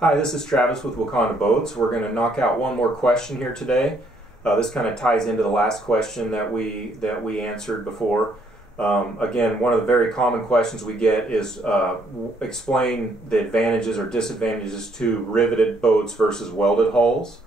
Hi, this is Travis with Waconda Boats. We're going to knock out one more question here today. Uh, this kind of ties into the last question that we that we answered before. Um, again, one of the very common questions we get is uh, explain the advantages or disadvantages to riveted boats versus welded hulls.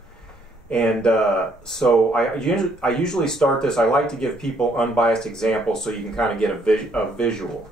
And uh, so I, I usually start this. I like to give people unbiased examples so you can kind of get a, a visual.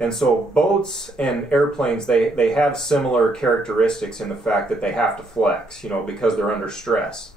And so boats and airplanes, they, they have similar characteristics in the fact that they have to flex, you know, because they're under stress.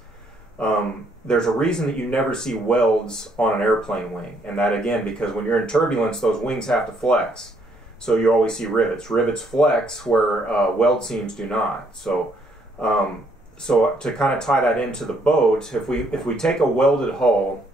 Um, there's a reason that you never see welds on an airplane wing, and that again because when you're in turbulence, those wings have to flex. So you always see rivets. Rivets flex where uh, weld seams do not. So, um, so to kind of tie that into the boat, if we if we take a welded hull,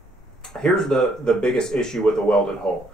here's the the biggest issue with a welded hull.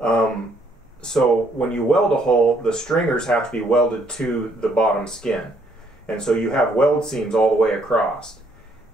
Um, so when you weld a hull, the stringers have to be welded to the bottom skin. And so you have weld seams all the way across.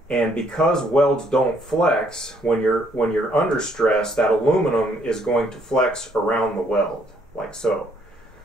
And because welds don't flex, when you're, when you're under stress, that aluminum is going to flex around the weld, like so.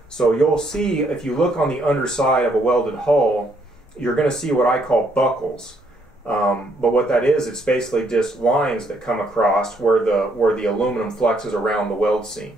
So you'll see, if you look on the underside of a welded hull, you're going to see what I call buckles. Um, but what that is, it's basically just lines that come across where the, where the aluminum flexes around the weld seam.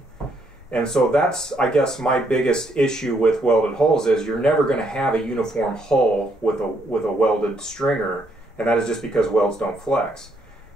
And so that's, I guess, my biggest issue with welded hulls is you're never going to have a uniform hull with a, with a welded stringer, and that is just because welds don't flex.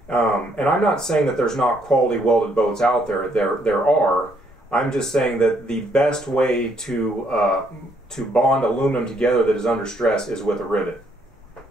Um, and I'm not saying that there's not quality welded boats out there. There, there are. I'm just saying that the best way to uh, to bond aluminum together that is under stress is with a rivet.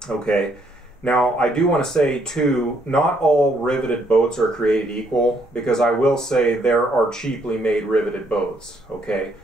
Okay, now, I do want to say too, not all riveted boats are created equal because I will say there are cheaply made riveted boats, okay?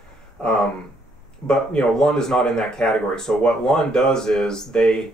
Um, but, you know, Lund is not in that category. So what Lund does is they,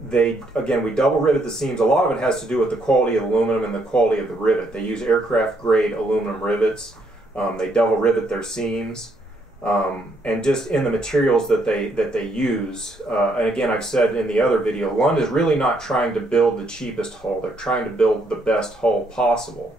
they again, we double rivet the seams. A lot of it has to do with the quality of aluminum and the quality of the rivet. They use aircraft grade aluminum rivets. Um, they double rivet their seams um, and just in the materials that they that they use. Uh, and again, I've said in the other video, Lund is really not trying to build the cheapest hull. They're trying to build the best hull possible.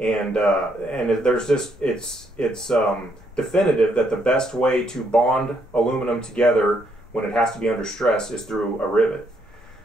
And uh, and there's just it's it's um, definitive that the best way to bond aluminum together when it has to be under stress is through a rivet.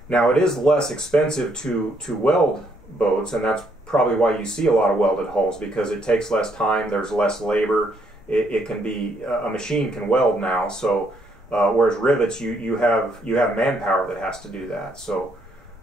Now it is less expensive to to weld boats, and that's probably why you see a lot of welded hulls because it takes less time. There's less labor it, it can be a machine can weld now. So uh, whereas rivets, you you have you have manpower that has to do that. So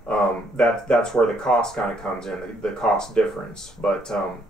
um, that that's where the cost kind of comes in, the, the cost difference. But um,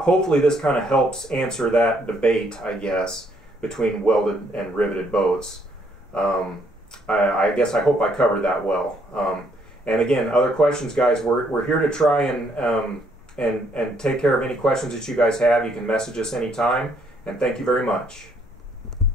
hopefully this kind of helps answer that debate, I guess, between welded and riveted boats. Um, I, I, guess I hope I covered that well. Um, and again, other questions, guys. We're, we're here to try and um, and and take care of any questions that you guys have. You can message us anytime and thank you very much.